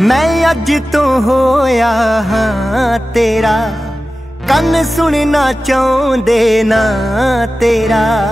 ਮੈਂ ਅੱਜ ਤੋਂ ਹੋਇਆ ਹਾਂ ਤੇਰਾ। ਕੰਨ ਸੁਣਨਾ ਚਾਹੁੰਦੇ ਨਾ ਤੇਰਾ।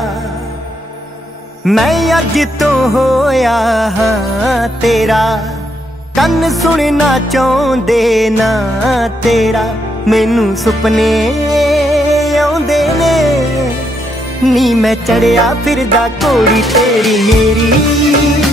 ਮੈਂ ਅੱਜ ਤੋਂ ਹੋਇਆ ਹਾਂ ਤੇਰਾ। ਕੰਨ ਸੁਣਨਾ ਚਾਹੁੰਦੇ ਨਾ ਤੇਰਾ। ਮੈਨੂੰ ਸੁਪਨੇ ਆਉਂਦੇ ਨੇ। ਨੀ ਮੈਂ ਚੜਿਆ ਫਿਰਦਾ ਕੋੜੀ ਤੇਰੀ ਮੇਰੀ।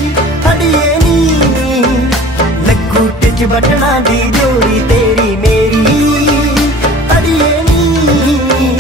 ਲੱਗੂ ਟਿਚ ਦੀ ਜੋੜੀ ਤੇਰੀ ਮੇਰੀ। ਅੜੀਏ ਨੀ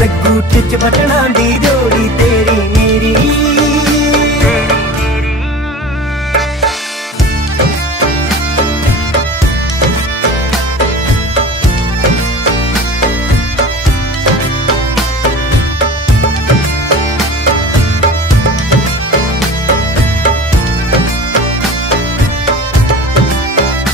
ਲੱਗੂ ਟਿਚ ਬਟਣਾ ਦੀ ਜੋੜੀ ਤੇਰੀ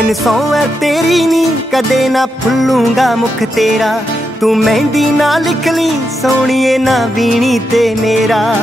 ਮੈਨੂੰ ਸੌ ਹੈ ਤੇਰੀ ਨੀ, ਕਦੇ ਨਾ ਫੁੱਲੂਗਾ ਮੁਖ ਤੇਰਾ। ਤੂੰ ਮਹਿੰਦੀ ਨਾ ਲਿਖ ਲਈ ਸੋਣੀਏ ਨਾ ਵੀਣੀ ਤੇ ਮੇਰਾ।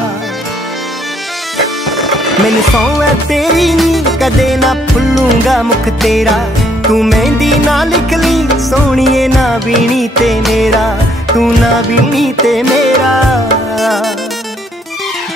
ਮੈਨੂੰ ਸੌ ਹੈ ਤੇਰੀ ਨੀ, ਕਦੇ ਨਾ ਫੁੱਲੂਗਾ ਮੁਖ ਤੇਰਾ। ਤੂੰ ਮਹਿੰਦੀ ਨਾ ਲਿਖ ਲਈ ਸੋਣੀਏ ਨਾ ਵੀਣੀ ਤੇ ਮੇਰਾ। ਤੂੰ ਨਾ ਵੀਣੀ ਤੇ ਮੇਰਾ।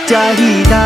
ਚਾਹੀਦਾ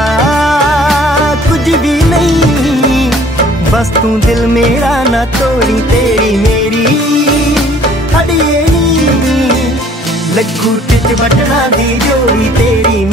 ਕੁਝ ਵੀ ਨਹੀਂ। ਬਸ ਤੂੰ ਦਿਲ ਮੇਰਾ ਨਾ ਤੋੜੀ, ਤੇਰੀ ਮੇਰੀ। ਅੜੀਏ ਨੀ। ਲੱਗੂ ਟਿਚ ਵਟਣਾ ਦੀ ਜੋੜੀ, ਤੇਰੀ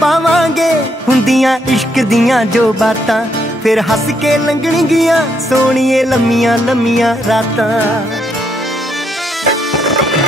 ਪਾਵਾਂਗੇ ਹੁੰਦੀਆਂ ਇਸ਼ਕ ਦੀਆਂ ਜੋ ਬਾਤਾਂ। ਫਿਰ ਹੱਸ ਕੇ ਲੰਘਣਗੀਆਂ ਸੋਹਣੀਏ ਲੰਮੀਆਂ ਲੰਮੀਆਂ ਰਾਤਾਂ।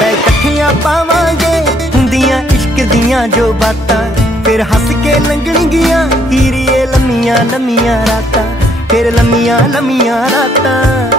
ਬੈ ਇਕੱਠੀਆਂ ਪਾਵਾਂਗੇ ਹੁੰਦੀਆਂ ਇਸ਼ਕ ਦੀਆਂ ਜੋ ਬਾਤਾਂ। ਫਿਰ ਹੱਸ ਕੇ ਲੰਘਣਗੀਆਂ ਹੀਰੀਏ ਲੰਮੀਆਂ ਲੰਮੀਆਂ ਰਾਤਾਂ। ਫਿਰ ਲੰਮੀਆਂ ਲੰਮੀਆਂ ਰਾਤਾਂ।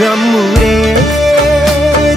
ਗਮੂਰੇ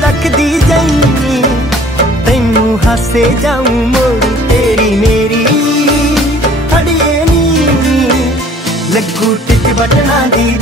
ਰੱਖਦੀ ਜਾਈ। ਤੈਨੂੰ ਹੱਸੇ ਜਾਉਂ ਮੋੜੀ ਤੇਰੀ ਮੇਰੀ ਅੜੀਏ ਨੀ। ਲੱਗੂ ਟਿਚ ਬਟਨਾ ਦੀ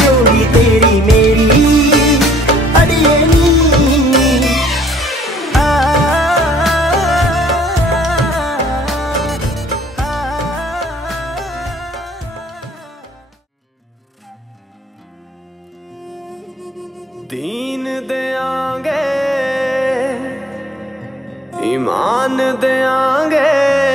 ਈਮਾਨ ਦਿਆਂਗੇ,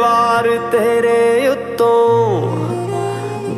ਵਾਰ ਤੇਰੇ ਉੱਤੋਂ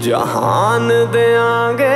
ਜਹਾਨ ਦਿਆਂਗੇ,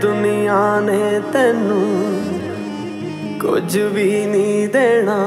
ਦੁਨੀਆ ਨੇ ਤੈਨੂੰ ਕੁਝ ਵੀ ਨਹੀਂ ਦੇਣਾ।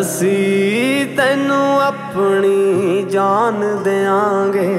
ਅਸੀਂ ਤੈਨੂੰ ਆਪਣੀ ਜਾਨ ਦਿਆਂਗੇ।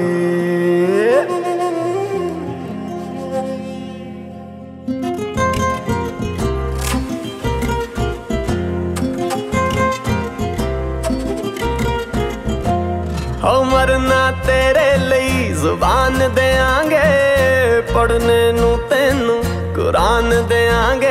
ਜ਼ੁਬਾਨ ਦੇਾਂਗੇ ਪੜਨੇ ਨੂੰ ਤੈਨੂੰ, ਕੁਰਾਨ ਦੇਾਂਗੇ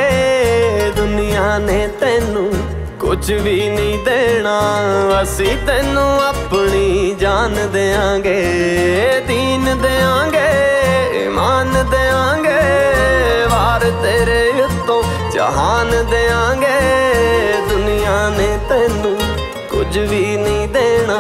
ਦੁਨੀਆ ਨੇ ਤੈਨੂੰ ਕੁਝ ਵੀ ਨਹੀਂ ਦੇਣਾ। ਅਸੀਂ ਤੈਨੂੰ ਆਪਣੀ ਜਾਨ ਦੇਾਂਗੇ ਦੀਨ ਦੇਾਂਗੇ ਇਮਾਨ ਦੇਾਂਗੇ ਵਾਰ ਤੇਰੇ ਉੱਤੋਂ ਜਹਾਨ ਦੇਾਂਗੇ ਦੁਨੀਆ ਨੇ ਤੈਨੂੰ ਕੁਝ ਵੀ ਨਹੀਂ ਦੇਣਾ।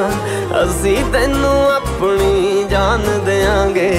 ਅਸੀਂ ਤੈਨੂੰ ਆਪਣੀ ਜਾਨ ਦੇਾਂਗੇ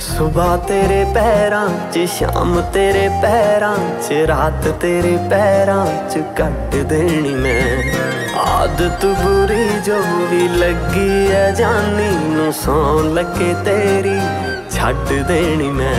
ਸੁਬਾ ਤੇਰੇ ਪੈਰਾਂ 'ਚ, ਸ਼ਾਮ ਤੇਰੇ ਪੈਰਾਂ 'ਚ, ਰਾਤ ਤੇਰੇ ਪੈਰਾਂ 'ਚ ਕੱਟ ਦੇਣੀ ਮੈਂ। ਆਦਤ ਬੁਰੀ ਜੋ ਵੀ ਲੱਗੀ ਐ ਜਾਨੀ ਨੂੰ ਸੌ ਲੱਗੇ ਤੇਰੀ, ਛੱਡ ਦੇਣੀ ਮੈਂ।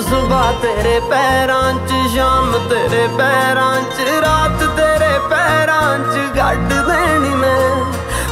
ਸੁਬਾ ਤੇਰੇ ਪੈਰਾਂ 'ਚ, ਸ਼ਾਮ ਤੇਰੇ ਪੈਰਾਂ 'ਚ, ਰਾਤ ਤੇਰੇ ਪੈਰਾਂ 'ਚ, ਗੱਡ ਦੇਣੀ ਮੈਂ।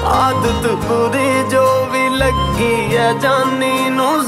ਆਦਤ ਬੁਰੀ ਜੋ ਵੀ ਲੱਗੀ ਐ ਜਾਨੀ ਨੂੰ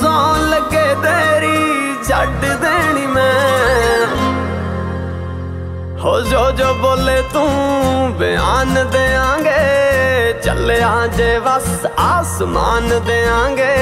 ਹੋ ਜੋ ਜੋ ਬੋਲੇ ਤੂੰ, ਬਿਆਨ ਦੇਾਂਗੇ ਚੱਲਿਆ ਜੇ ਵਸ, ਆਸਮਾਨ ਦੇਾਂਗੇ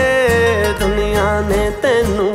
ਦੁਨੀਆ ਨੇ ਤੈਨੂੰ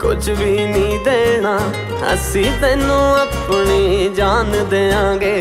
ਕੁਝ ਵੀ ਨਹੀਂ ਦੇਣਾ, ਅਸੀਂ ਤੈਨੂੰ ਆਪਣੀ ਜਾਨ ਦੇਾਂਗੇ